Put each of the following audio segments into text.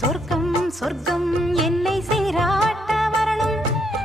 சொர்க்கம் சொர்க்கம் என்னை சீராட்ட வரணும்.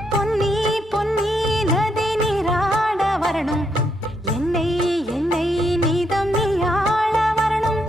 பொன்னி பொன்னி நதி நீராட வரணும். என்னை என்னை நீதம் நீயாள வரணும்.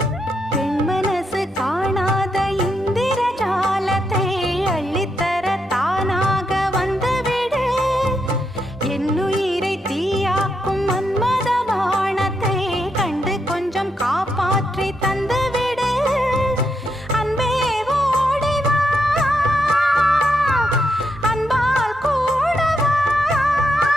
பெண் மனசு காணாத இந்திர ஜாலத்தை அள்ளித்தர தானாக வந்துவிடு. என்னுயிர்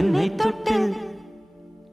என்னை தொட்டு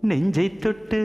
நெஞ்சை தொட்டு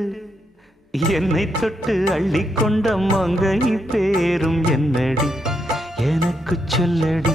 என்னை தொட்டு அள்ளிக்கொண்ட மங்கை பேரும் என்னடி எனக்கு சொல்லடி.